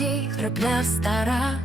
березі гребля стара,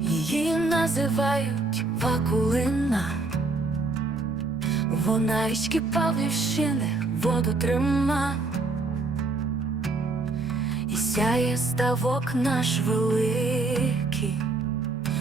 її називають Вакулина. Вона річки Павлівщини воду трима, і сяє ставок наш великий.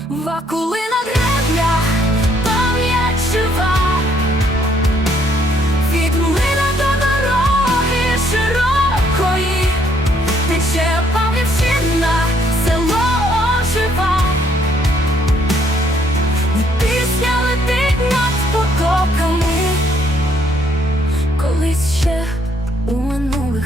Вакулина гребля, пам'ять жива,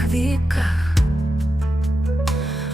віках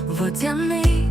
водяний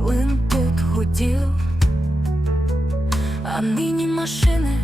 лин тут гудів, а нині машини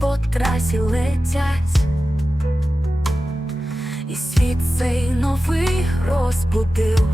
по трасі летять, і світ цей новий розбудив.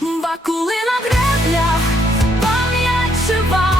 Вакулина гребля, пам'ять жива.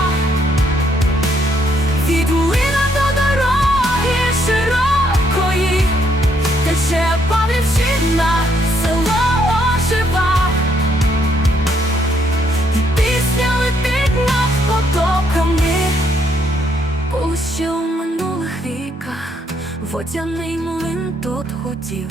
Водяний млин тут гудів,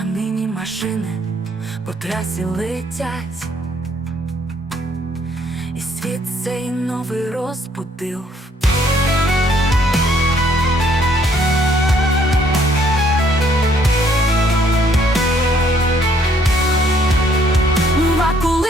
а нині машини по трасі летять. І світ цей новий розбудив. Вакулина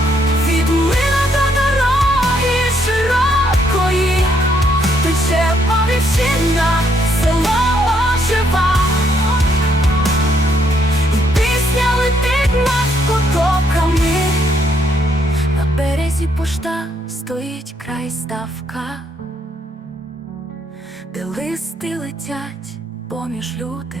де листи летять поміж люди,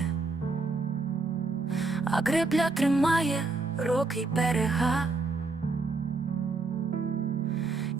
а гребля тримає роки й берега,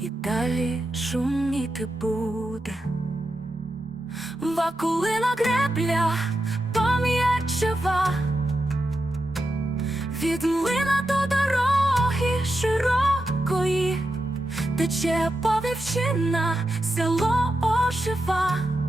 і далі шуміти буде. Вакулина гребля, пам'ять жива, від млина до дороги широкої, тече Павлівщина, село ожива.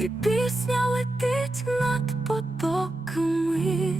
І пісня летить над потоками.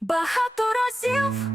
Багато разів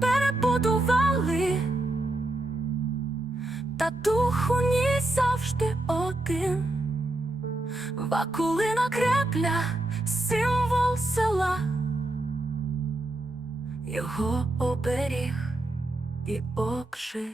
перебудували, та дух у ній завжди один. Вакулина крепля, його оберіг і окши.